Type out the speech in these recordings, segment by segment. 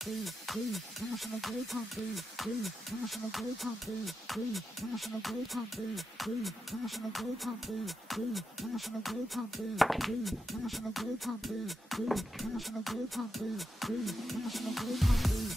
Three, three, national grid company. Three, national grid company. Three, national grid company. Three, national grid company. Three, national grid company. Three, national grid company. Three, national grid company. Three, national grid company.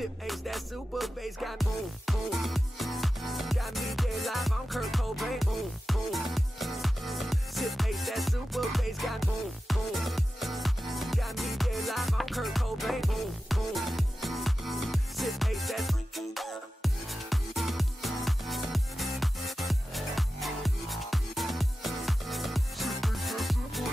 Tip ace, that super bass got boom, boom. Got me dead live, I'm Kurt Cobain.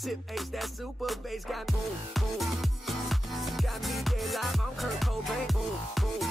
Sip Ace, that super bass got boom, boom. Got me dead live, I'm Kurt Cobain, boom, boom.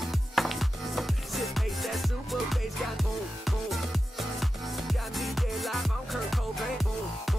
Sip Ace, that super bass got boom, boom. Got me dead live, I'm Kurt Cobain, boom, boom.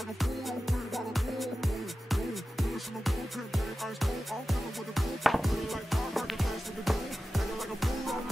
what a fool won't do But I'm cool, boom, boom Personal gold, drip, bang, ice cold I'm feeling with a cool pop like a flash with a goon like a fool, I'm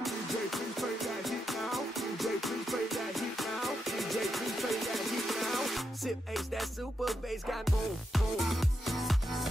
got heat now DJ, please play heat now DJ, please play heat now Sip Ace, that super bass got boom, boom.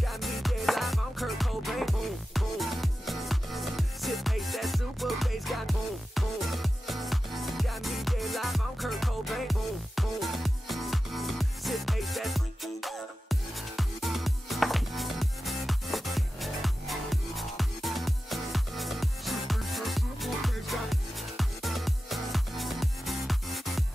Got me dead live, I'm Kurt Cobain, boom, boom. Sip Ace, that super bass got boom, boom. Got me dead live, I'm Kurt Cobain, boom.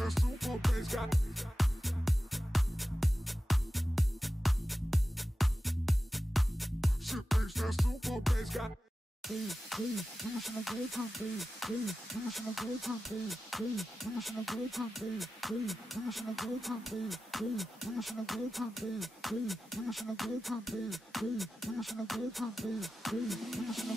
Sip Ace, that super bass got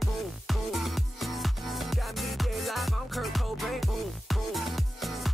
boom, boom. Got me dead live, I'm Kurt Cobain, boom, boom.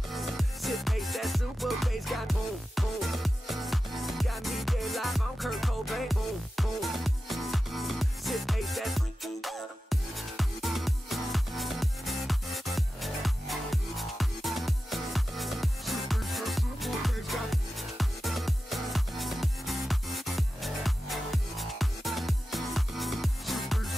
Sip Ace, that super bass got boom, boom. Got me dead live, I'm Kurt Cobain, boom, boom.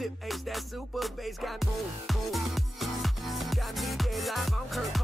Tip ace, that super bass got boom, boom. Got me dead live, I'm Kurt